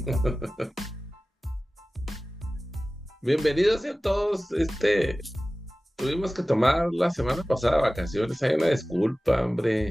Bienvenidos a todos. Este, tuvimos que tomar la semana pasada vacaciones. Hay una disculpa, hombre.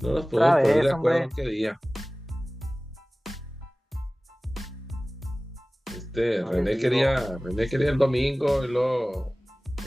No nos podemos poner de acuerdo qué día. Este, René quería, René quería el domingo y luego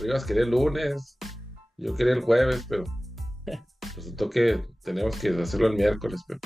Rivas quería el lunes. Yo quería el jueves, pero resultó que tenemos que hacerlo el miércoles, pero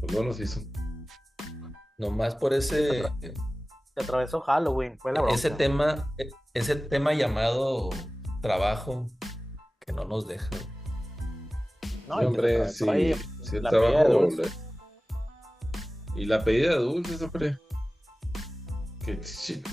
pues no nos hizo. Nomás por ese. Se atravesó Halloween, fue la Ese tema, e, ese tema llamado trabajo que no nos deja. No, hombre, sí, sí, el trabajo. Y la pedida de dulces, hombre. Que,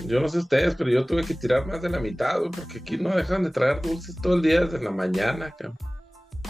yo no sé ustedes, pero yo tuve que tirar más de la mitad, porque aquí no dejan de traer dulces todo el día desde la mañana, cabrón.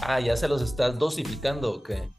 Ah, ¿ya se los estás dosificando o qué?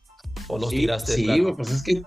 ¿O los tiraste? Sí, pues es que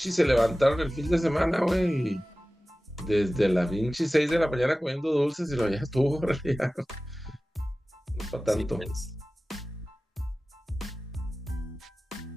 sí, se levantaron el fin de semana, güey, desde las 26 de la mañana comiendo dulces y lo ya estuvo, ya. No es para tanto. Pues.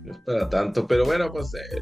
No es para tanto, pero bueno, pues eh,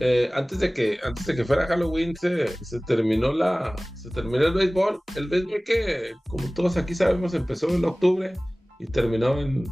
eh, antes de que antes de que fuera Halloween se, se, terminó la se terminó el béisbol el béisbol que como todos aquí sabemos empezó en octubre y terminó en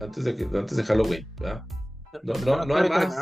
antes de que antes de Halloween ¿verdad? No no no hay más.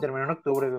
terminó, en octubre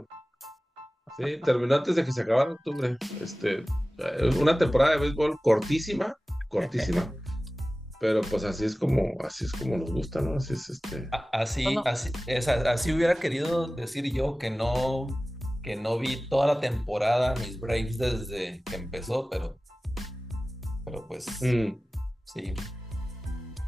sí terminó antes de que se acabara octubre. Este una temporada de béisbol cortísima cortísima. Pero pues así es como así es como nos gusta no así es este. Así así así hubiera querido decir yo que no que no vi toda la temporada mis Braves desde que empezó pero pero pues mm. sí.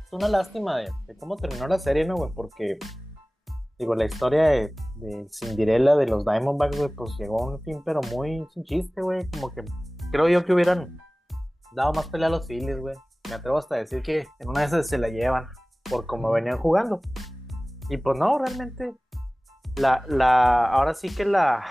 Es una lástima de, cómo terminó la serie no güey porque digo la historia de, de Cinderella de los Diamondbacks güey pues llegó a un fin pero muy sin chiste güey como que creo yo que hubieran dado más pelea a los Phillies güey me atrevo hasta a decir que en una de esas se la llevan por cómo venían jugando. Y pues no, realmente, la, la, ahora sí que la,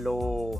lo,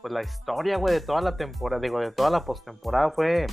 pues la historia, güey, de toda la temporada, digo, de toda la postemporada fue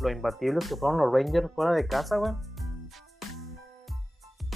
lo imbatibles que fueron los Rangers fuera de casa, güey.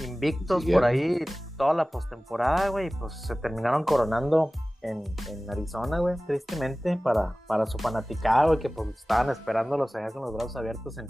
Invictos por ahí toda la postemporada, güey, pues se terminaron coronando en, Arizona, güey, tristemente, para, para su fanaticado, güey, que pues estaban esperándolos allá con los brazos abiertos en,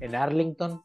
en Arlington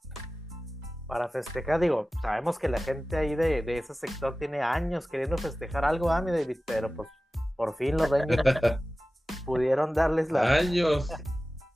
para festejar. Digo, sabemos que la gente ahí de, ese sector tiene años queriendo festejar algo, a ¿ah, mi David, pero pues por fin los Rangers pudieron darles la. Años.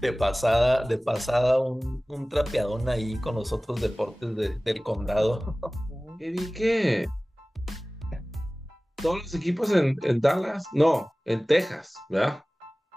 de pasada, de pasada un, un, trapeadón ahí con los otros deportes del condado. ¿Qué vi que todos los equipos en, Dallas, no, en Texas, ¿verdad?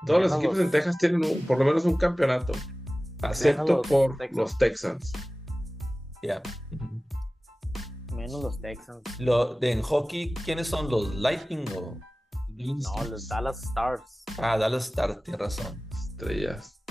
Todos los equipos en Texas tienen por lo menos un campeonato, excepto por los Texans. Ya. Menos los Texans. Lo, en hockey, ¿quiénes son los Lightning o? No, los Dallas Stars. Ah, Dallas Stars, tienes razón. Estrellas.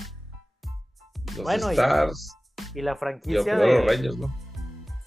Los Stars. Y, la franquicia de los Rangers, ¿no?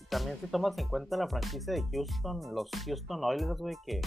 también si tomas en cuenta la franquicia de Houston, los Houston Oilers, güey, que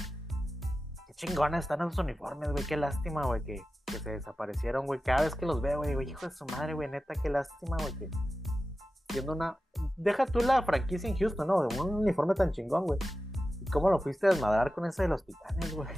qué chingones están en sus uniformes, güey, qué lástima, güey, que, se desaparecieron, güey. Cada vez que los veo, güey, hijo de su madre, güey, neta, qué lástima, güey, que siendo una... Deja tú la franquicia en Houston, ¿no? De un uniforme tan chingón, güey. ¿Y cómo lo fuiste a desmadrar con ese de los titanes, güey?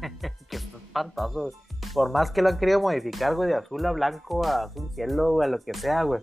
que es espantoso, güey. Por más que lo han querido modificar, güey, de azul a blanco, a azul cielo, güey, a lo que sea, güey.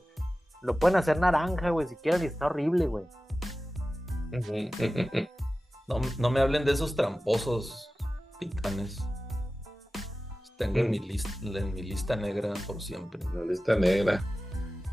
Lo pueden hacer naranja, güey, si quieren, y está horrible, güey. No, no, me hablen de esos tramposos titanes. Tengo en, mi mm. lista, en mi lista negra por siempre. La lista negra.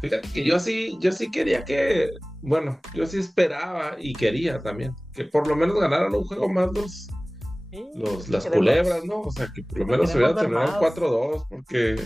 Fíjate que yo sí, yo sí quería que, bueno, yo sí esperaba y quería también que por lo menos ganaran un juego más los, los las culebras, ¿no? O sea, que por lo menos se hubiera terminado 4-2, porque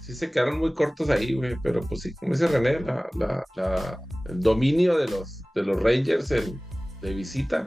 sí se quedaron muy cortos ahí, güey. Pero pues sí, como dice René, la, el dominio de los, de los Rangers de visita,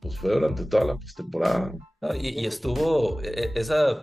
pues fue durante toda la postemporada. y, estuvo, e, e, esa,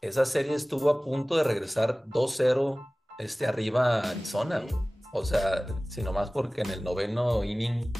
esa serie estuvo a punto de regresar 2-0 este, arriba a Arizona. O sea, sino más porque en el noveno inning,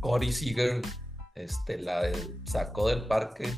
Corey Seager este, la sacó del parque.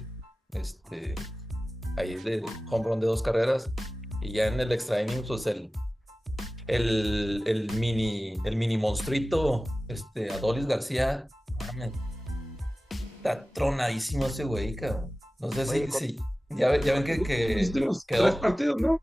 Este, ahí de home run de dos carreras. Y ya en el extra inning, pues el, el, el, mini, el mini monstruito, este, Adolis García. Está tronadísimo ese güey, cabrón. No sé si, si, ya, ven que, que quedó, tres partidos, ¿no?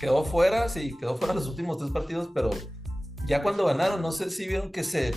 Quedó fuera, sí, quedó fuera los últimos tres partidos, pero ya cuando ganaron, no sé si vieron que se,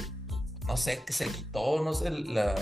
no sé, que se quitó, no sé, la,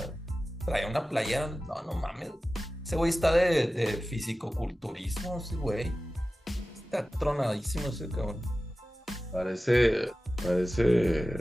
traía una playera, no, no mames. Ese güey está de, de fisicoculturismo, ese güey. Está tronadísimo ese cabrón. Parece, parece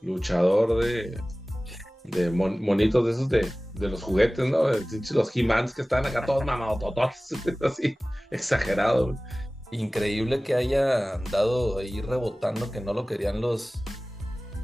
luchador de, de monitos de esos de, de los juguetes, ¿no? Los He-Mans que están acá todos mamadototos, así, exagerado. Increíble que haya andado ahí rebotando, que no lo querían los,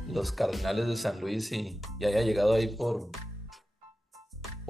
los Cardenales de San Luis y, haya llegado ahí por,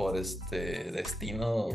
por este destino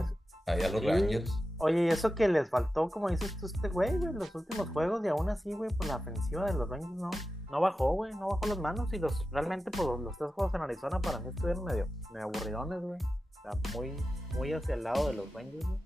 allá a los Rangers. Oye, y eso que les faltó, como dices tú, este güey, güey, los últimos juegos, y aún así, güey, por la ofensiva de los Rangers no, no bajó, güey, no bajó las manos. Y los realmente, pues los tres juegos en Arizona para mí estuvieron medio, medio aburridones, güey. O sea, muy, muy hacia el lado de los Rangers, güey.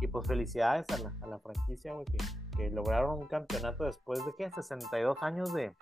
Y pues felicidades a la, a la franquicia, güey, que, que, lograron un campeonato después de, ¿qué? 62 años de,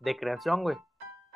de creación, güey.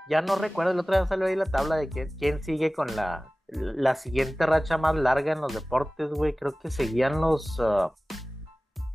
Ya no recuerdo, el otro día salió ahí la tabla de quién, sigue con la, la siguiente racha más larga en los deportes, güey. Creo que seguían los... Uh,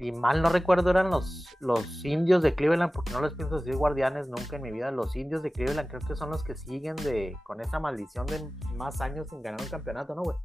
y mal no recuerdo, eran los, los indios de Cleveland, porque no les pienso decir guardianes nunca en mi vida. Los indios de Cleveland creo que son los que siguen de con esa maldición de más años sin ganar un campeonato, ¿no, güey?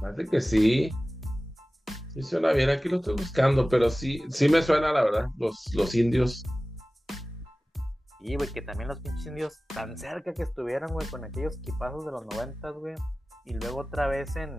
Parece que sí. Sí suena bien, aquí lo estoy buscando, pero sí, sí me suena, la verdad, los, los indios. Y, güey, que también los pinches indios tan cerca que estuvieron, güey, con aquellos equipazos de los noventas, güey. Y luego otra vez en,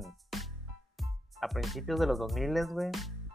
a principios de los 2000, güey.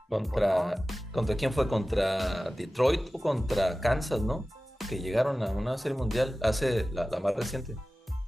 Contra, ¿Contra quién fue? ¿Contra Detroit o contra Kansas, no? Que llegaron a una serie mundial hace la, más reciente.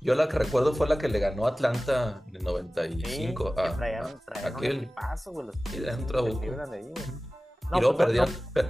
Yo la que recuerdo fue la que le ganó Atlanta en el 95. Sí, a, traían, aquel. güey, y luego perdieron,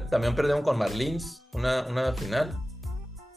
también perdieron con Marlins una, una final.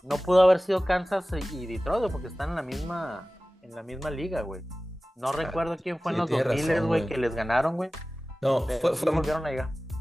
No pudo haber sido Kansas y Detroit, porque están en la misma, en la misma liga, güey. No recuerdo quién fue en los 2000, güey, que les ganaron, güey. No, fue, fue,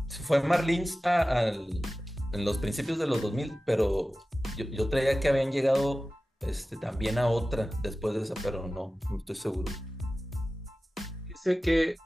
fue Marlins en los principios de los 2000, pero yo, yo creía que habían llegado este, también a otra después de esa, pero no, no estoy seguro. Dice que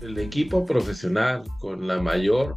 el equipo profesional con la mayor,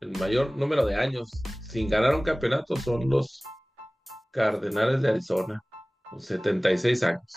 el mayor número de años sin ganar un campeonato son los Cardenales de Arizona, con 76 años.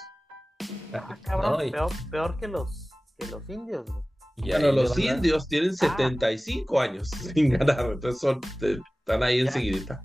Ah, cabrón, peor, que los, que los indios, Bueno, los indios tienen 75 ah. años sin ganar, entonces son, están ahí enseguidita.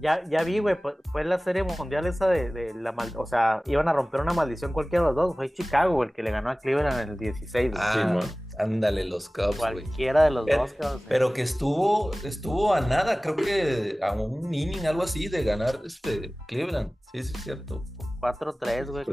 Ya, ya vi, güey, fue la serie mundial esa de, la mal, o sea, iban a romper una maldición cualquiera de los dos, fue Chicago el que le ganó a Cleveland en el 16. Ah, ándale, los Cubs, Cualquiera de los dos, Pero que estuvo, estuvo a nada, creo que a un inning, algo así, de ganar este Cleveland, sí, sí, es cierto. 4-3, güey,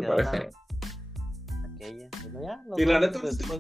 y la neta,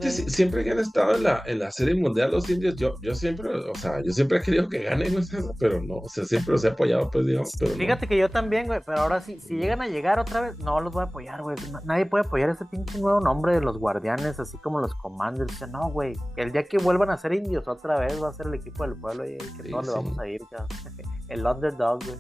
siempre que han estado en la, en la serie mundial los indios, yo, yo siempre, o sea, yo siempre he querido que ganen, pero no, o sea, siempre los he apoyado, pues digamos. Fíjate que yo también, güey, pero ahora sí, si llegan a llegar otra vez, no los voy a apoyar, güey. Nadie puede apoyar ese pinche nuevo nombre de los guardianes, así como los commanders. O sea, no, güey, el día que vuelvan a ser indios otra vez va a ser el equipo del pueblo y que todos le vamos a ir, ya. El underdog, güey.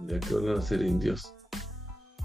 El día que vuelvan a ser indios.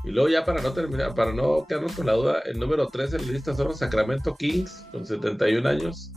Y luego ya para no terminar, para no quedarnos con la duda, el número 3 en lista son los Sacramento Kings con 71 años,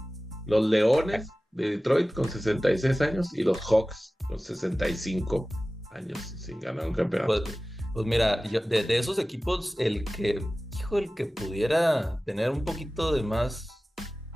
los Leones de Detroit con 66 años y los Hawks con 65 años sin ganar un campeonato. Pues, pues mira, de, esos equipos, el que, hijo, el que pudiera tener un poquito de más,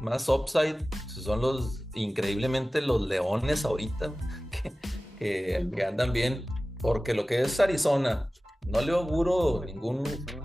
más upside, pues, son los, increíblemente, los Leones ahorita, que, que andan bien, porque lo que es Arizona, no le auguro ningún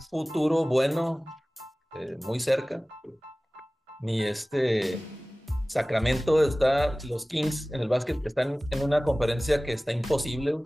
futuro bueno eh, muy cerca. Ni este Sacramento está, los Kings en el básquet están en una conferencia que está imposible.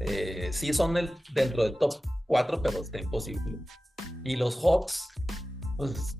Eh, sí son el, dentro del top 4, pero está imposible. Y los Hawks, pues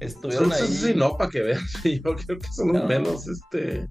estuvieron ahí. Sí, no, para que vean, yo creo que son menos, este,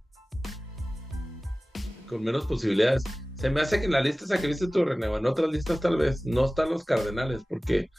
con menos posibilidades. Se me hace que en la lista esa que viste tú, René, en otras listas tal vez no están los Cardenales, porque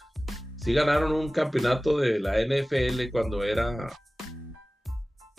sí ganaron un campeonato de la NFL cuando era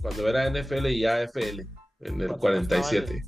cuando era NFL y AFL en el 47.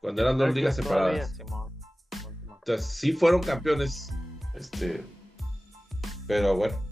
cuando eran dos ligas separadas. Entonces, sí fueron campeones, este, pero bueno,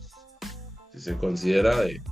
si se considera de,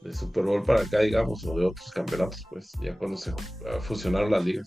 de Super Bowl para acá, digamos, o de otros campeonatos, pues ya cuando se fusionaron las ligas.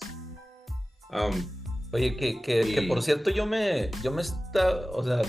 Oye, que, que, por cierto, yo me, yo me está, o sea,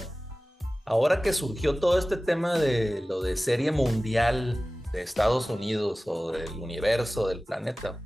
ahora que surgió todo este tema de lo de serie mundial de Estados Unidos o del universo, del planeta,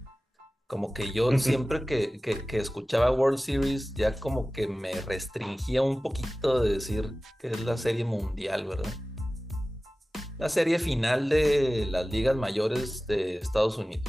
como que yo siempre que, que, escuchaba World Series ya como que me restringía un poquito de decir que es la serie mundial, ¿verdad? La serie final de las ligas mayores de Estados Unidos.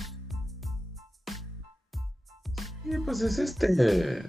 Sí, pues es este.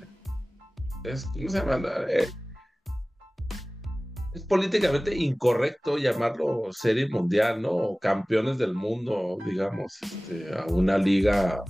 Es, ¿Cómo se llama? Eh, es políticamente incorrecto llamarlo serie mundial, ¿no? O campeones del mundo, digamos, este, a una liga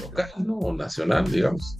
local, ¿no? O nacional, digamos,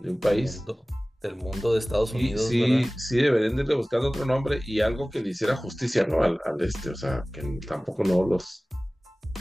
de un país. Del mundo, de Estados Unidos. sí, sí, deberían de buscando otro nombre y algo que le hiciera justicia, ¿no? Al, este, o sea, que tampoco no los.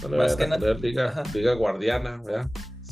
más que nada. Liga, liga guardiana, ¿verdad?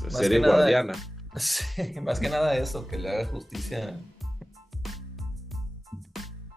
Serie guardiana. Sí, más que nada eso, que le haga justicia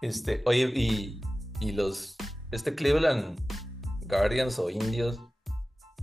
este, oye, y, y los, este Cleveland Guardians o Indios,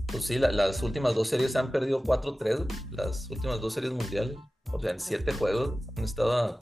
pues sí, las últimas dos series han perdido 4-3, las últimas dos series mundiales. O sea, en siete juegos han estado a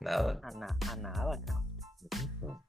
nada. A, nada, cabrón.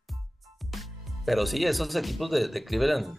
Pero sí, esos equipos de, de Cleveland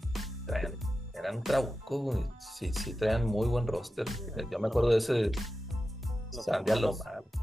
eran un trabuco, Sí, sí, traían muy buen roster. Yo me acuerdo de ese los hermanos,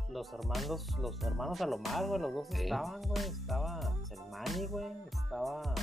los hermanos, los hermanos Alomar, güey, los dos estaban, güey. Estaba Selmani, güey. Estaba.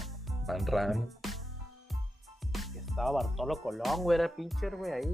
Van Ram. Estaba Bartolo Colón, güey, era pitcher, güey, ahí,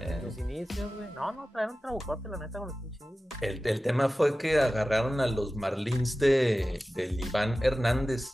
en eh. los inicios, güey. No, no, trajeron un trabucote, la neta, con los pinches. El, el tema fue que agarraron a los Marlins de, del Iván Hernández.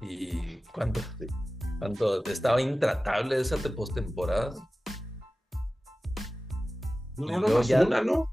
Y cuando, cuando estaba intratable esa postemporada. No, no, no, ya... una, ¿no?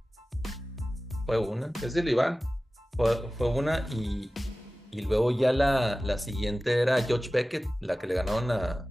Fue una. Es el Iván. Fue, una y, y, luego ya la, la, siguiente era George Beckett, la que le ganaron a,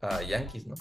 a Yankees, ¿no?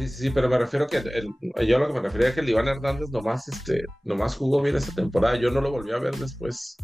Sí, sí, pero me refiero que el, yo lo que me refería es que el Iván Hernández nomás, este, nomás jugó bien esa temporada. Yo no lo volví a ver después.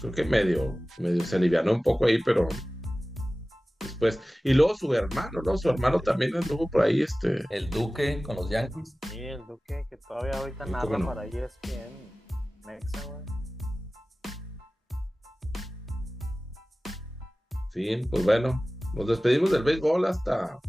Creo que medio, medio se alivianó un poco ahí, pero después. Y luego su hermano, ¿no? Su hermano también anduvo por ahí, este. El Duque con los Yankees. Sí, el Duque, que todavía ahorita nada no? para ESPN. Mexa, güey. Sí, pues bueno, nos despedimos del béisbol hasta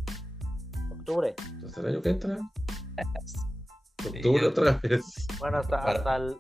octubre. Hasta el año que entra. octubre otra vez. Bueno, hasta, hasta, el,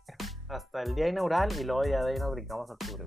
hasta el día inaugural y luego ya de ahí nos brincamos a octubre.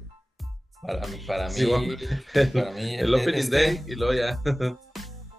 Para mí, para mí, para mí el Opening este Day y luego ya.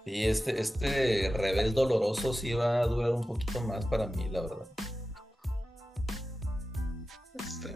Y este, este revés doloroso sí va a durar un poquito más para mí, la verdad.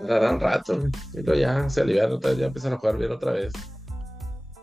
Darán rato, y luego ya se aliviaron otra vez, ya empiezan a jugar bien otra vez.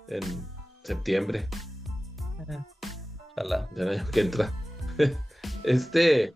En septiembre. Ojalá. Ya el año que entra. Este.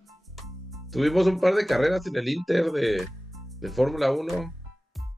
Tuvimos un par de carreras en el Inter de, de Fórmula 1.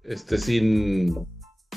Este, sin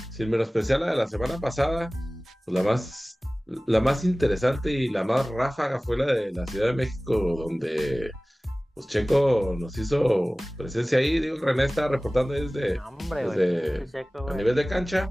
sin menospreciar la de la semana pasada, pues la más, la más interesante y la más ráfaga fue la de la Ciudad de México, donde pues Checo nos hizo presencia ahí. Digo, René está reportando desde, a nivel de cancha.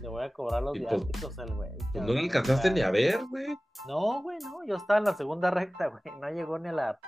Le voy a cobrar los pues, viáticos al güey. Pues no le alcanzaste ni a ver, güey. No, güey, no. Yo estaba en la segunda recta, güey. No llegó ni a la.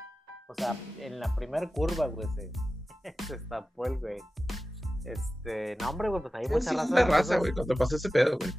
O sea, en la primera curva, güey, se, se estapó el güey. Este, no, hombre, güey, pues ahí mucha raza. raza, güey, cuando pasó ese pedo, güey.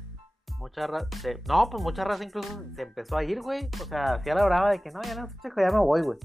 Mucha raza, no, pues mucha raza incluso se empezó a ir, güey. O sea, hacía la brava de que no, ya no, checo, ya me voy, güey.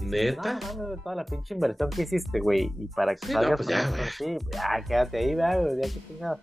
Neta. No, no, toda la pinche inversión que hiciste, güey. Y para que salgas, pues ya, güey. Sí, ya, quédate ahí, güey, ya que tengas.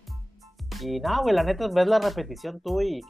Y no, güey, la neta, ves la repetición tú y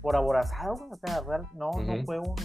por aborazado, güey. O sea, no, no fue un.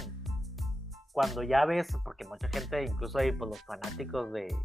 Cuando ya ves, porque mucha gente, incluso ahí, pues los fanáticos de,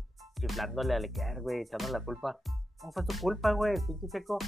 chiflándole a Leclerc, güey, echando la culpa. No fue su culpa, güey, pinche seco.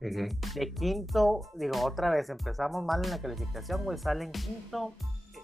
De quinto, digo, otra vez, empezamos mal en la calificación, güey, sale en quinto,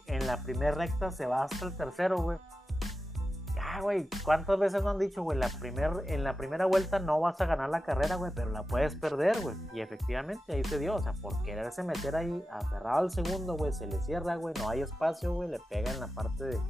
en la primera recta se va hasta el tercero, güey. Ya, ah, güey, ¿cuántas veces no han dicho, güey, en la primera vuelta no vas a ganar la carrera, güey, pero la puedes perder, güey? Y efectivamente ahí se dio, o sea, por quererse meter ahí aferrado al segundo, güey, se le cierra, güey, no hay espacio, güey, le pega en la parte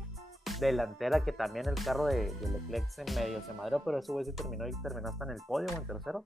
delantera que también el carro de, de Leclerc se medio se madreó, pero eso, güey, sí terminó y terminó hasta en el podio, güey, en tercero.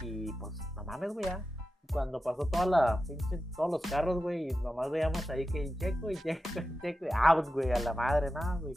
Y pues, no mames, güey, ya. Cuando pasó toda la pinche, todos los carros, güey, y nomás veíamos ahí que checo y checo checo out, güey, a la madre, nada, güey.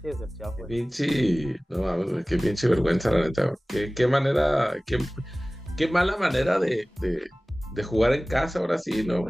Pinche decepción, güey. Pinche, no mames, qué pinche vergüenza, la neta. Qué, qué manera, qué, qué mala manera de, de, de, jugar en casa ahora sí, ¿no?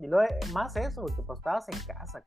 Y luego, más eso, que pues estabas en casa,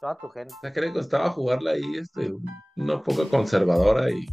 toda tu gente. O sea, que costaba jugarla ahí, este, una poco conservadora y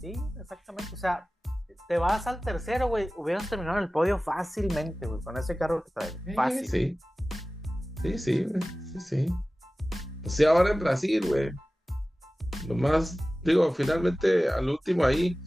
Sí, exactamente. O sea, te vas al tercero, güey. Hubieras terminado en el podio fácilmente, güey, con ese carro que trae. Fácil. Sí. Sí, sí, Sí, sí. Sea, ahora en Brasil, güey. Lo más, digo, finalmente al último ahí.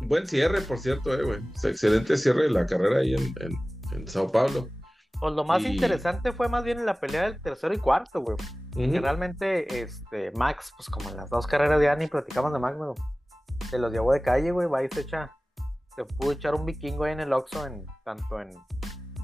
Buen cierre, por cierto, eh, güey. excelente cierre de la carrera ahí en, en, Sao Paulo. Pues lo más interesante fue más bien en la pelea del tercero y cuarto, güey. Que realmente, este, Max, pues como en las dos carreras de Ani platicamos de Max, güey, se los llevó de calle, güey, va y se echa, se pudo echar un vikingo ahí en el Oxxo, en, tanto en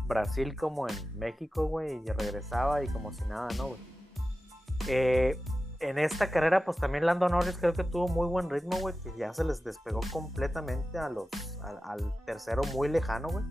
Brasil como en México, güey, y regresaba y como si nada, ¿no, güey? Eh, en esta carrera, pues también Lando Norris creo que tuvo muy buen ritmo, güey, que ya se les despegó completamente a los, al tercero muy lejano, güey.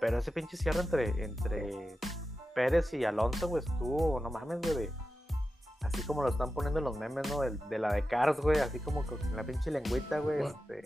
Pero ese pinche cierre entre, entre Pérez y Alonso, güey, estuvo, no mames, güey, así como lo están poniendo los memes, ¿no? De, la de Cars, güey, así como con la pinche lengüita, güey, este...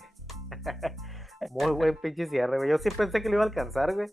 Muy buen pinche cierre, güey. Yo sí pensé que lo iba a alcanzar, güey.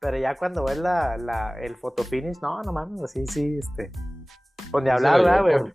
Pero ya cuando ves la, la, el fotofinish, no, no mames, sí, sí, este... Con de hablar, ¿verdad, güey?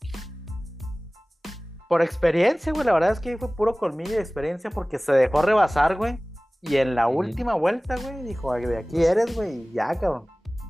Por experiencia, güey, la verdad es que fue puro colmillo de experiencia porque se dejó rebasar, güey. Y en la última vuelta, güey, dijo, de aquí eres, güey, y ya, cabrón.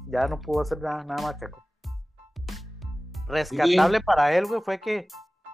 Ya no pudo hacer nada, nada más, Chaco. Rescatable para él, güey, fue que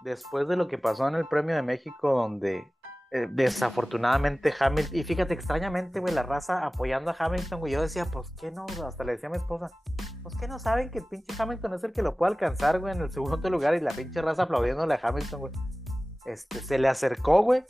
después de lo que pasó en el Premio de México, donde eh, desafortunadamente Hamilton, y fíjate, extrañamente, güey, la raza apoyando a Hamilton, güey, yo decía, pues, ¿qué no? Hasta le decía a mi esposa, pues, ¿qué no saben que el pinche Hamilton es el que lo puede alcanzar, güey, en el segundo lugar y la pinche raza aplaudiéndole a Hamilton, güey? Este, se le acercó, güey,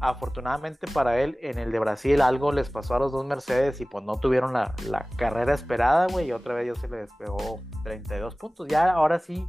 afortunadamente para él, en el de Brasil algo les pasó a los dos Mercedes y pues no tuvieron la, carrera esperada, güey, y otra vez yo se le despegó 32 puntos. Ya ahora sí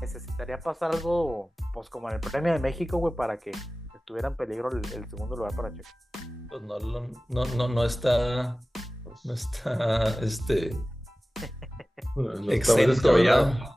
necesitaría pasar algo, pues como en el Premio de México, güey, para que estuviera en peligro el, segundo lugar para Checo. Pues no, no, no, no está, no está, este... no, exento,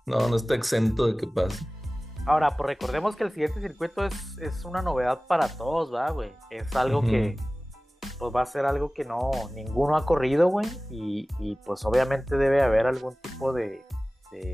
no, no está exento de que pase. Ahora, pues recordemos que el siguiente circuito es, es una novedad para todos, ¿va, güey? Es algo que, pues va a ser algo que no, ninguno ha corrido, güey. Y, y, pues obviamente debe haber algún tipo de, de,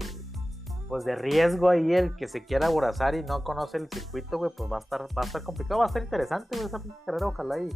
pues de riesgo ahí el que se quiera aborazar y no conoce el circuito, güey, pues va a estar, va a estar complicado, va a estar interesante, güey, esa carrera, ojalá y.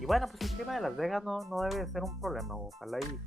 Y bueno, pues el tema de Las Vegas no, no debe ser un problema, ojalá y.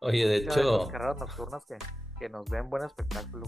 Oye, de hecho. carreras nocturnas que, que nos den buen espectáculo.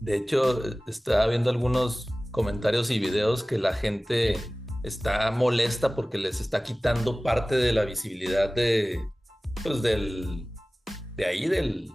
De hecho, estaba viendo algunos comentarios y videos que la gente está molesta porque les está quitando parte de la visibilidad de, pues del, de ahí, del,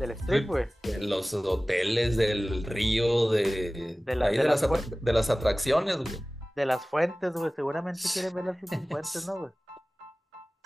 del street, güey. De los hoteles, del río, de, de, las, de las, atracciones, güey. De las fuentes, güey. Seguramente quieren ver las fuentes, ¿no, güey?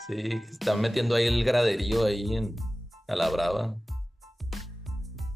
Sí, están metiendo ahí el graderío ahí en, a la brava.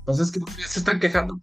Entonces, que se están quejando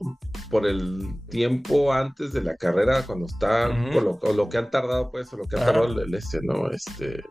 por, el tiempo antes de la carrera, cuando está, o, lo, que han tardado, pues, o lo que ha tardado el, este, ¿no? Este.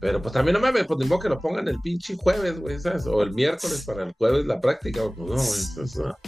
Pero pues también no me pues ni modo que lo pongan el pinche jueves, güey, ¿sabes? O el miércoles para el jueves la práctica, pues no, eso no.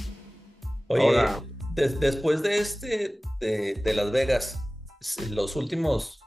Oye, después de este, de, Las Vegas, los últimos,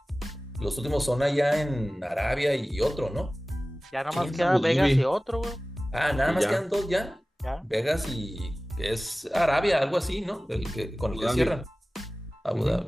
los últimos son allá en Arabia y otro, ¿no? Ya nada más queda Vegas y otro, güey. Ah, nada más quedan dos ya. Vegas y es Arabia, algo así, ¿no? El que, con el que cierran. Abu Dhabi.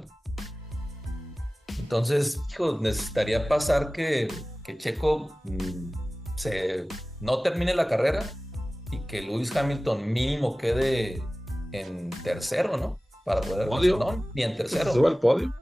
Entonces, hijo, necesitaría pasar que, que Checo mm, se, no termine la carrera y que Lewis Hamilton mínimo quede en tercero, ¿no? Para poder... ¿Podio? ni en tercero. Que suba al podio.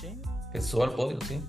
Sí. Que suba al podio, sí.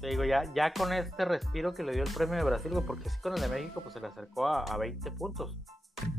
Te digo, ya, ya con este respiro que le dio el premio de Brasil, güey, porque sí con el de México, pues se le acercó a, a 20 puntos.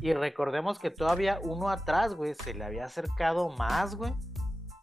Y recordemos que todavía uno atrás, güey, se le había acercado más, güey.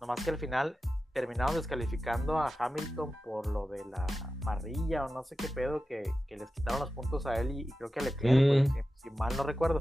Nomás que al final terminaron descalificando a Hamilton por lo de la parrilla o no sé qué pedo que, les quitaron los puntos a él y, creo que a Leclerc, mm. si, mal no recuerdo.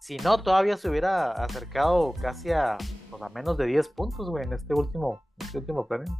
Si no, todavía se hubiera acercado casi a, pues, a menos de 10 puntos, güey, en este último, este último premio.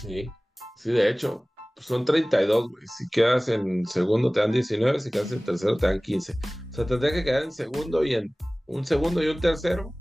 Sí, sí, de hecho, pues, son 32, güey. Si quedas en segundo te dan 19, si quedas en tercero te dan 15. O sea, tendría que quedar en segundo y en un segundo y un tercero,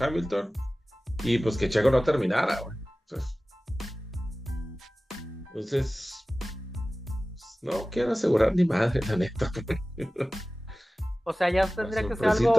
Hamilton, y pues que Checo no terminara, güey. Entonces, no quiero asegurar ni madre, la neta. O sea, ya tendría que ser algo,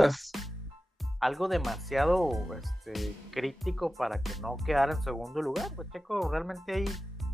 algo demasiado este, crítico para que no quedara en segundo lugar. Pues Checo realmente ahí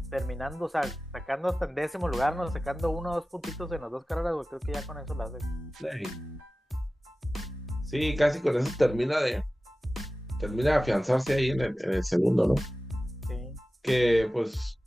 terminando, o sea, sacando hasta en décimo lugar, no sacando uno o dos puntitos en las dos carreras, güey, creo que ya con eso lo hace. Sí, casi con eso termina de, termina de afianzarse ahí en el, segundo, ¿no? Sí. Que pues.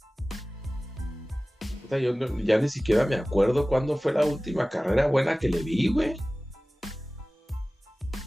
Yo ya ni siquiera me acuerdo cuándo fue la última carrera buena que le vi, güey.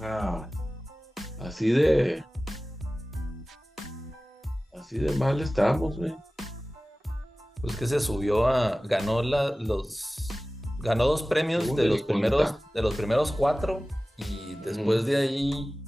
Ah, así de. Así de mal estamos, güey. Pues que se subió a. Ganó la, los. Ganó dos premios de los primeros. De los primeros cuatro. Y después de ahí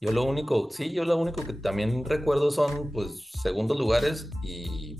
yo lo único, sí, yo lo único que también recuerdo son pues segundos lugares y,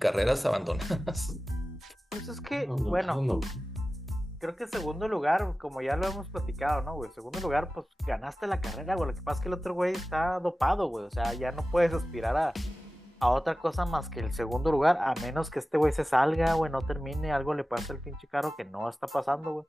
carreras abandonadas. Pues es que, bueno, creo que segundo lugar, como ya lo hemos platicado, ¿no, güey? Segundo lugar, pues ganaste la carrera, güey. Lo que pasa es que el otro güey está dopado, güey. O sea, ya no puedes aspirar a, a otra cosa más que el segundo lugar, a menos que este güey se salga, güey, no termine, algo le pasa al pinche caro que no está pasando, güey.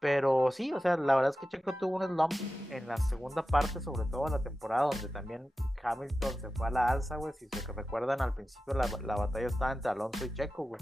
Pero sí, o sea, la verdad es que Checo tuvo un slump en la segunda parte, sobre todo en la temporada, donde también Hamilton se fue a la alza, güey. Si se recuerdan, al principio la, la batalla estaba entre Alonso y Checo, güey,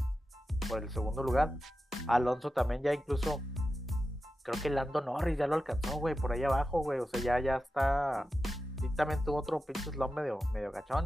por el segundo lugar. Alonso también ya incluso, creo que Lando Norris ya lo alcanzó, güey, por ahí abajo, güey. O sea, ya, ya está. Sí, también tuvo otro pinche slump medio, medio gachón.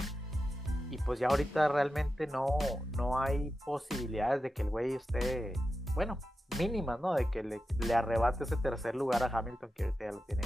Y pues ya ahorita realmente no, no hay posibilidades de que el güey esté, bueno, mínimas, ¿no? De que le, arrebate ese tercer lugar a Hamilton que ahorita ya lo tiene.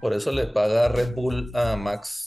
Por eso le paga Red Bull a Max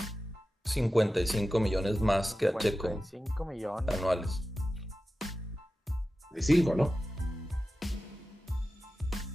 55 millones más que a Checo. 55 millones. Anuales. De 5, ¿no?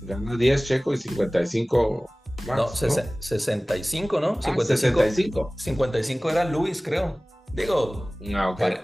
Gana 10 Checo y 55 Max. No, 65, ¿no? 55. 55 era Luis, creo. Digo, ah, okay.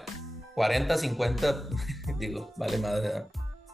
40, 50, digo, vale madre.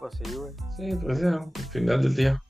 Pues sí, güey. Sí, pues ya, al final del día.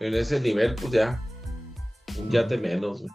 En ese nivel, pues ya. Un yate menos, güey.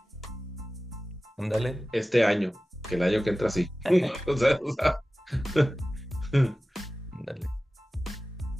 Ándale. Este año, que el año que entra sí. o sea, o sea. Ándale.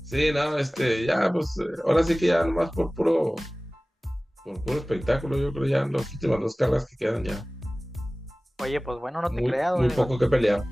Sí, no, este, ya, pues, ahora sí que ya nomás por puro, por puro espectáculo, yo creo ya las últimas dos cargas que quedan ya. Oye, pues bueno, no te creas, Muy poco que pelear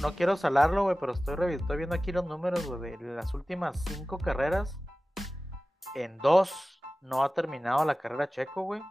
no, quiero salarlo, güey, pero estoy, estoy viendo aquí los números, de las últimas cinco carreras. En dos no ha terminado la carrera Checo, güey.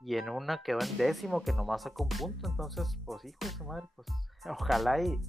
Y en una quedó en décimo, que nomás sacó un punto. Entonces, pues, hijo de su madre, pues, ojalá y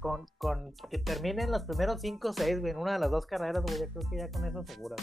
con, con que terminen los primeros cinco o seis, güey, en una de las dos carreras, güey. Yo creo que ya con eso segura.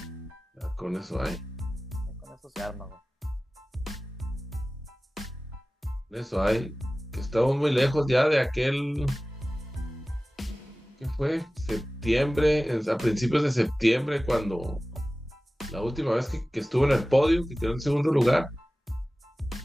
Ya con eso hay. con eso se arma, güey. Eso hay que estamos muy lejos ya de aquel ¿qué fue? Septiembre, a principios de septiembre, cuando la última vez que, estuvo en el podio, que quedó en segundo lugar.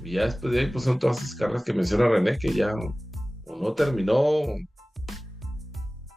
Y ya después de ahí, pues son todas esas carreras que menciona René, que ya o no terminó.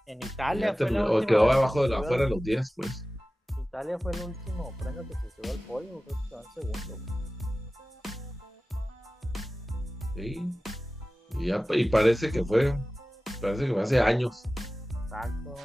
En Italia fue O quedó abajo de la afuera de los días, pues. Italia fue el último premio que se subió al podio, creo que quedó en segundo. Sí. Y, ya, y parece que fue, parece que fue hace años. Exacto.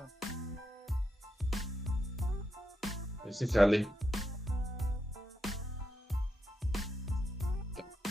Ese sale.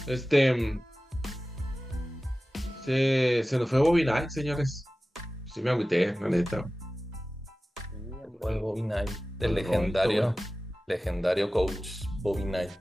Este. Se, se nos fue Bobby Knight, señores. Sí me agüité, la neta. Bobby Knight, el legendario, legendario coach Bobby Knight.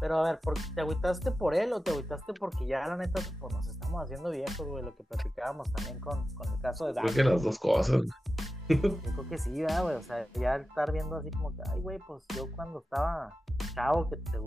Pero a ver, ¿te agüitaste por él o te agüitaste porque ya la neta pues, nos estamos haciendo viejos, güey? Lo que platicábamos también con, con el caso de Creo que las dos cosas. Yo creo que sí, güey. O sea, ya estar viendo así como que, ay, güey, pues yo cuando estaba chavo, que te,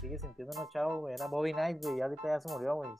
sigue sintiendo un chavo, güey, era Bobby Knight, güey, y ahorita ya se murió, güey.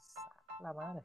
La madre.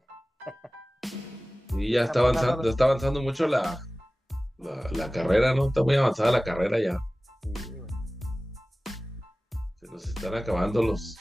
Y ya está avanzando, está avanzando mucho la, la, la, carrera, ¿no? Está muy avanzada la carrera ya. Se nos están acabando los.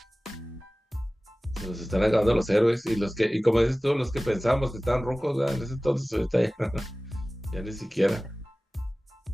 Se nos están acabando los héroes. Y los que, y como dices tú, los que pensamos que estaban rojos, en ese entonces ahorita ya, ya ni siquiera.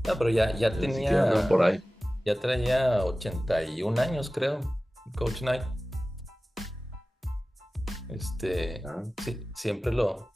No, pero ya, ya tenía. Por ahí. Ya traía 81 años, creo. Coach Knight. Este. Ah. Sí, siempre lo.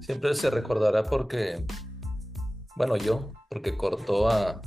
Siempre se recordará porque. Bueno, yo, porque cortó a,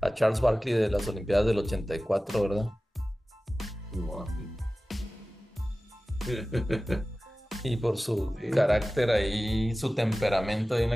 a Charles Barkley de las Olimpiadas del 84, ¿verdad? y por su carácter ahí, su temperamento ahí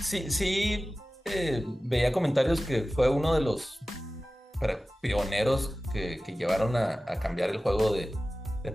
Sí, sí, eh, veía comentarios que fue uno de los pioneros que, llevaron a, cambiar el juego de,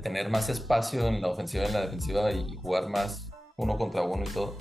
tener más espacio en la ofensiva y en la defensiva y jugar más uno contra uno y todo.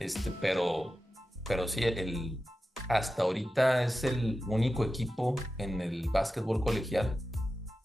Este, pero, pero sí, el, hasta ahorita es el único equipo en el básquetbol colegial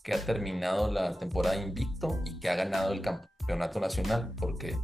que ha terminado la temporada invicto y que ha ganado el campeonato nacional, porque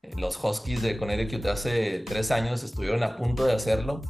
eh, los Huskies de Connecticut hace tres años estuvieron a punto de hacerlo,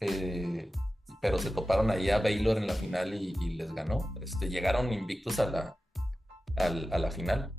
eh, pero se toparon ahí a Baylor en la final y, les ganó. Este, llegaron invictos a la, a, la final.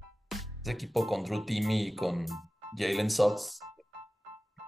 Ese equipo con Drew Timmy y con Jalen Suggs.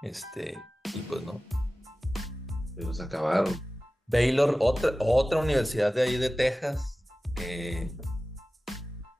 Este, y pues no, se los acabaron. Baylor, otra, otra universidad de ahí de Texas.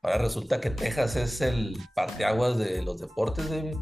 Ahora resulta que Texas es el parteaguas de los deportes, David.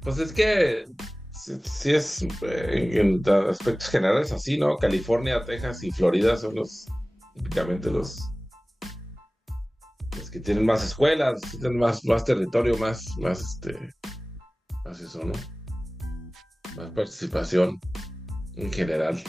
pues es que sí, es eh, en, aspectos generales así, ¿no? California, Texas y Florida son los típicamente los los que tienen más escuelas, tienen más, más territorio, más, más este, más eso, ¿no? más participación en general.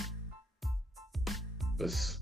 Pues.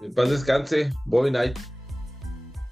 En paz descanse, Bobby Knight.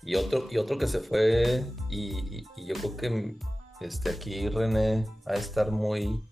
Y otro, y otro que se fue, y, yo creo que este, aquí René va a estar muy,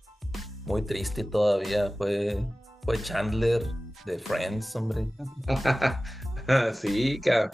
muy triste todavía. Fue, fue Chandler de Friends, hombre. sí, cabrón.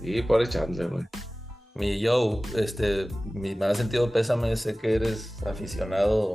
Sí, pobre Chandler, güey. Mi Joe, este, mi más sentido pésame, sé que eres aficionado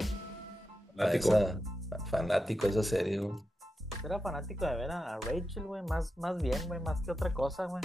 fanático a esa, fanático esa serie, güey. Era fanático de ver a Rachel, güey, más, más bien, güey, más que otra cosa, güey.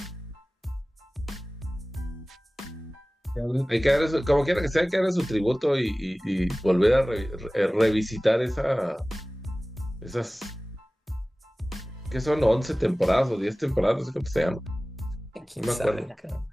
Hay que dar como quiera que sea, hay que darle su tributo y, volver a revisitar esa esas que son 11 temporadas o 10 temporadas, no sé cómo se llama. No me acuerdo.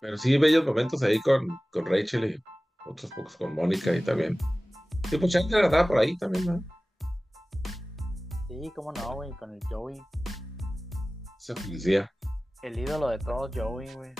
Pero sí, bellos momentos ahí con, con Rachel y otros pocos con Mónica y también. Sí, pues Chandler andaba por ahí también, ¿no? Sí, cómo no, güey, con el Joey. Esa policía. El ídolo de todos, Joey, güey.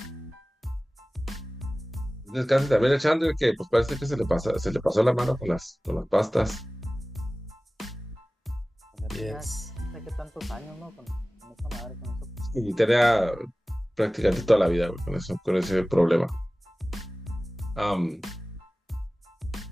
Descanse también el Chandler, que pues parece que se le, pasa, se le pasó la mano con las, con las pastas. Yes. No sé qué tantos años, ¿no? Con, esa madre, con eso. Y tenía prácticamente toda la vida con, eso, con ese problema.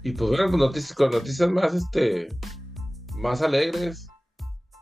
Y pues bueno, pues noticias, con noticias más, este, más alegres.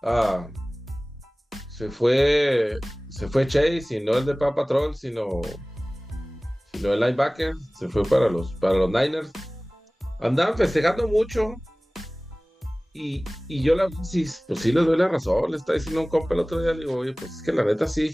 Ah, se fue, se fue Chase y no el de Paw Patrol, sino, sino el linebacker. Se fue para los, para los Niners. Andaban festejando mucho. Y, y yo la sí, pues sí les doy la razón. Le está diciendo un compa el otro día, le digo, oye, pues es que la neta sí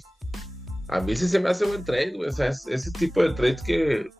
a mí sí se me hace buen trade, güey. O sea, es, ese tipo de trades que.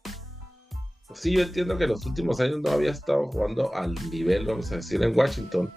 Pues sí, yo entiendo que en los últimos años no había estado jugando al nivel, vamos a decir, en Washington.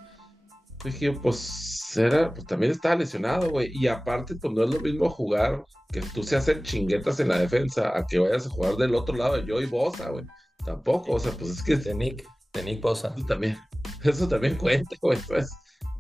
Dije, pues, era, pues también estaba lesionado, güey. Y aparte, pues no es lo mismo jugar que tú se hacen chinguetas en la defensa a que vayas a jugar del otro lado de yo y Bosa, güey. Tampoco, o sea, pues es que. De Nick, de Nick Bosa. Eso también, eso también cuenta, güey. Pues,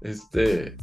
este.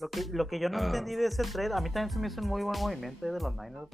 Lo que, lo que yo no ah. entendí de ese trade, a mí también se me hizo un muy buen movimiento de los Niners,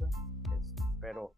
pero,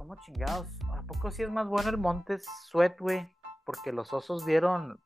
¿cómo chingados? ¿A poco sí es más bueno el Montes Sweat, güey? porque los osos dieron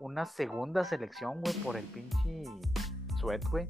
una segunda selección, güey, por el pinche Sweat, güey.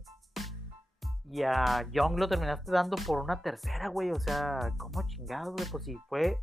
Y a Young lo terminaste dando por una tercera, güey. O sea, ¿cómo chingados, güey? Pues si fue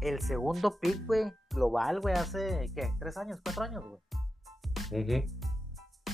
el segundo pick, güey, global, güey, hace, ¿qué? ¿Tres años? ¿Cuatro años, güey?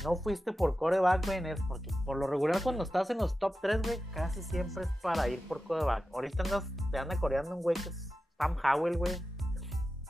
No fuiste por coreback, güey, es porque por lo regular cuando estás en los top 3, güey, casi siempre es para ir por coreback. Ahorita andas, te anda coreando un güey que es Sam Howell, güey.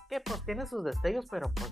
Que pues tiene sus destellos, pero pues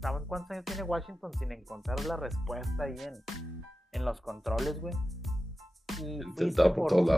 ¿saben cuántos años tiene Washington sin encontrar la respuesta ahí en, en los controles, güey? Y fuiste por, un,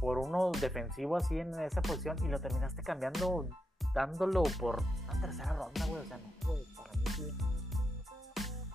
por uno defensivo así en esa posición y lo terminaste cambiando, dándolo por una tercera ronda, güey. O sea, no, güey, para mí sí.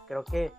Creo que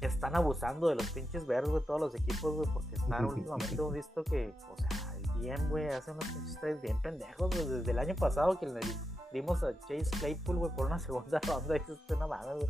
están abusando de los pinches verdes, güey, todos los equipos, güey, porque están últimamente hemos visto que, o sea, bien, güey, hacen unos pinches trades bien pendejos, güey, desde el año pasado que le dimos a Chase Claypool, güey, por una segunda ronda, y eso es una madre, güey.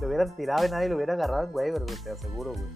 Lo hubieran tirado y nadie lo hubiera agarrado en güey, te aseguro, güey.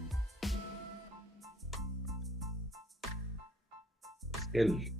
El,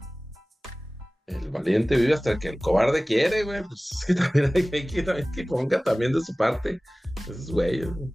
el valiente vive hasta que el cobarde quiere, güey. Pues es que también hay, que, también que ponga también de su parte. Esos güeyes, güey.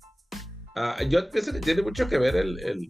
Ah, yo pienso que tiene mucho que ver el, el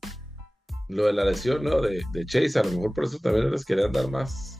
lo de la lesión, ¿no? De, de, Chase. A lo mejor por eso también les querían dar más,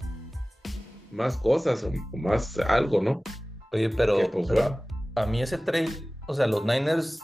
más cosas o, más algo, ¿no? Oye, pero, pues, a mí ese trade, o sea, los Niners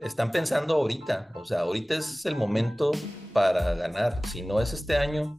están pensando ahorita, o sea, ahorita es el momento para ganar. Si no es este año,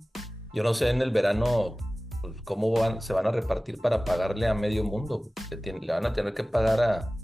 yo no sé en el verano pues, cómo van, se van a repartir para pagarle a medio mundo. le van a tener que pagar a,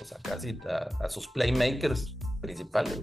pues a casi a, sus playmakers principales.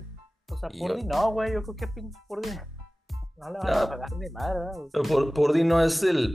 O sea, Purdy no, güey, yo creo que pinche Purdy no le van a pagar ni madre, Purdy no es el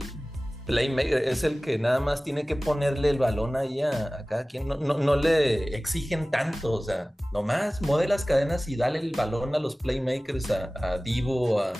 playmaker, es el que nada más tiene que ponerle el balón ahí a, cada quien. No, no, le exigen tanto, o sea, nomás mueve las cadenas y dale el balón a los playmakers, a, a Divo, a.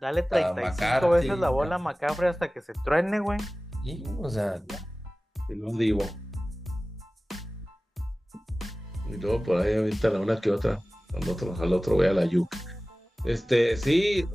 Dale 35 veces la bola a McCaffrey hasta que se truene, güey. Sí, o sea. Y no Divo. Y luego por ahí ahorita la una que otra. Al otro, al otro voy a la yuca. Este, sí,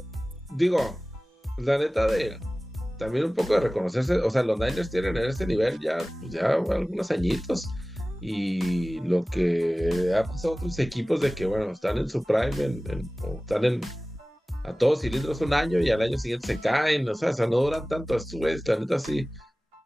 digo, la neta de también un poco de reconocerse, o sea, los Niners tienen en este nivel ya, pues ya algunos añitos. Y lo que ha pasado a otros equipos de que, bueno, están en su prime, o están en a todos cilindros un año y al año siguiente se caen, o sea, o sea no duran tanto, estos güeyes, la neta sí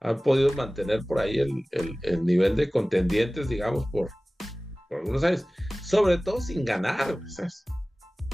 han podido mantener por ahí el, el, el nivel de contendientes, digamos, por, por algunos años, sobre todo sin ganar,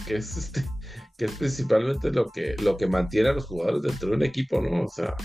Que es este, que es principalmente lo que, lo que mantiene a los jugadores dentro de un equipo, ¿no? O sea.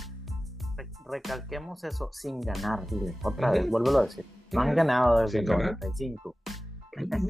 Recalquemos eso, sin ganar, dile. Otra vez, vuelvo a decir. No han ganado desde el 95.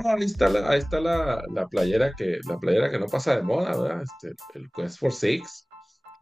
ahí está, la, ahí está la, la, playera que la playera que no pasa de moda, ¿verdad? Este, el Quest for Six.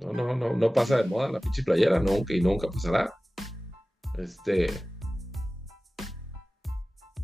No, no, no, no pasa de moda la pinche playera, nunca y nunca pasará. Este,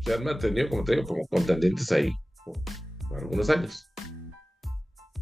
se han mantenido, como te digo, como contendientes ahí por, algunos años.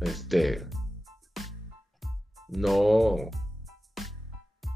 Este, no,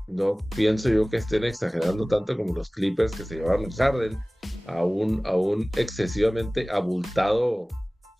no pienso yo que estén exagerando tanto como los Clippers que se llevaron Harden a un, a un excesivamente abultado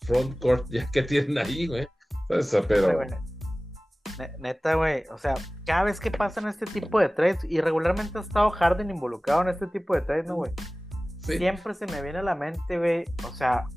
front court ya que tienen ahí, güey. pero... Neta, güey, o sea, cada vez que pasan este tipo de trades, y regularmente ha estado Harden involucrado en este tipo de trades, ¿no, güey? Siempre se me viene a la mente, güey. O sea,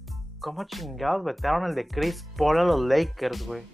¿cómo chingados vetaron el de Chris Paul a los Lakers, güey?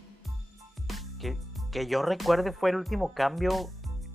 Que, que yo recuerde fue el último cambio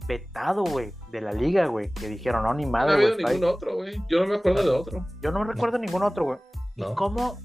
vetado, güey, de la liga, güey. Que dijeron, no, ni madre, güey. No ha ningún otro, güey. Yo no me acuerdo de otro. Yo no me recuerdo ningún otro, güey. No. ¿Cómo?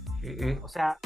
O sea,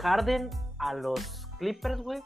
Harden a los Clippers, güey,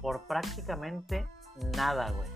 por prácticamente nada, güey.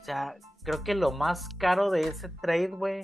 O sea, creo que lo más caro de ese trade, güey,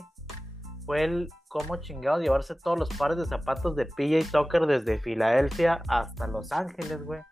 fue el cómo chingado llevarse todos los pares de zapatos de PJ Tucker desde Filadelfia hasta Los Ángeles, güey.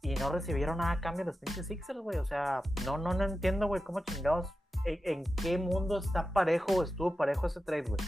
Y no recibieron nada a cambio de los pinches Sixers, güey. O sea, no, no, no entiendo, güey, cómo chingados, en, qué mundo está parejo o estuvo parejo ese trade, güey.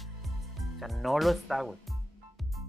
O sea, no lo está, güey.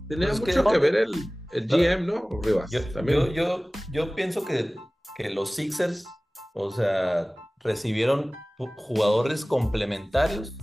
Tenía pues mucho que, ver el, el, GM, ¿no? Rivas, yo, también. Yo, yo, pienso que, que los Sixers, o sea, recibieron jugadores complementarios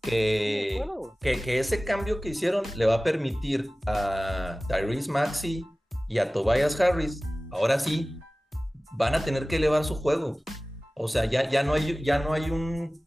que, que, ese cambio que hicieron le va a permitir a Tyrese Maxi y a Tobias Harris, ahora sí, van a tener que elevar su juego. O sea, ya, ya, no, hay, ya no hay un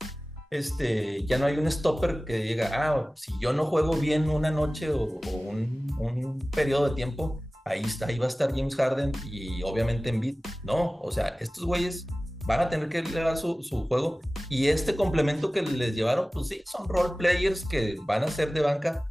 este, ya no hay un stopper que diga, ah, si yo no juego bien una noche o, un, un, periodo de tiempo, ahí está, ahí va a estar James Harden y obviamente en beat. No, o sea, estos güeyes van a tener que elevar su, su, juego. Y este complemento que les llevaron, pues sí, son role players que van a ser de banca.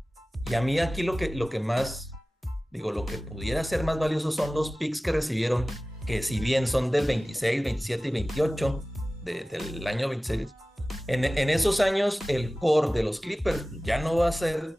Y a mí aquí lo que, lo que más, digo, lo que pudiera ser más valioso son los picks que recibieron, que si bien son del 26, 27 y 28 del año 26, en, esos años el core de los Clippers ya no va a ser,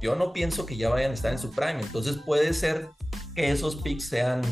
yo no pienso que ya vayan a estar en su prime, entonces puede ser que esos picks sean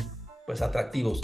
pues atractivos,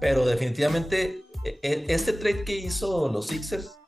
pero definitivamente este trade que hizo los Sixers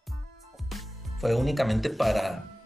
fue únicamente para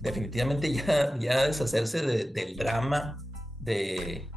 definitivamente ya, ya deshacerse del drama de,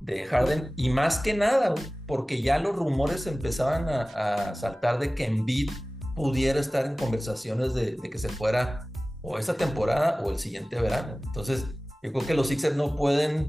de Harden y más que nada porque ya los rumores empezaban a, saltar de que Embiid pudiera estar en conversaciones de, que se fuera o esta temporada o el siguiente verano. Entonces, yo creo que los Sixers no pueden,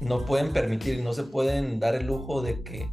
no pueden permitir, no se pueden dar el lujo de que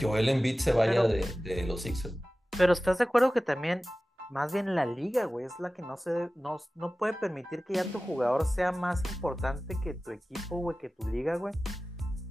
Joel Embiid se vaya de, los Sixers. Pero estás de acuerdo que también, más bien la liga, güey, es la que no se, no, no puede permitir que ya tu jugador sea más importante que tu equipo, güey, que tu liga, güey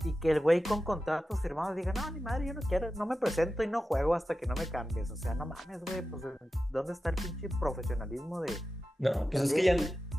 y que el güey con contratos firmados diga, no, ni madre, yo no quiero, no me presento y no juego hasta que no me cambies. O sea, no mames, güey, pues ¿dónde está el pinche profesionalismo de... No, pues es que, ya,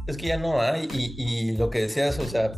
es que ya no hay. Y, lo que decías, o sea,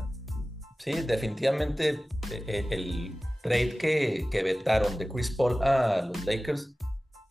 sí, definitivamente eh, eh, el trade que, que vetaron de Chris Paul a los Lakers,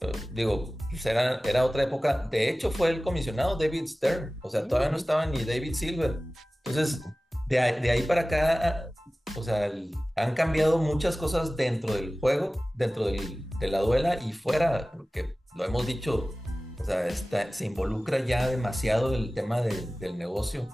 eh, digo, pues era, era otra época. De hecho, fue el comisionado David Stern. O sea, todavía no estaba ni David Silver. Entonces, de de ahí para acá o sea, han cambiado muchas cosas dentro del juego, dentro de la duela y fuera, porque lo hemos dicho, o sea, se involucra ya demasiado el tema del negocio.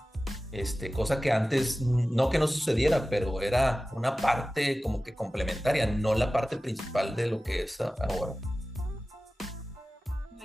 Este, cosa que antes, no que no sucediera, pero era una parte como que complementaria, no la parte principal de lo que es ahora.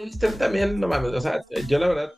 Usted también, no mames, o sea, yo la verdad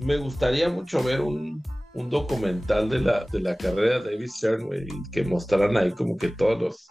me gustaría mucho ver un, un documental de la, de la carrera de David Stern, güey, que mostraran ahí como que todos los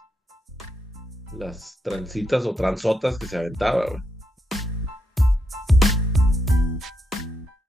las transitas o transotas que se aventaba, güey.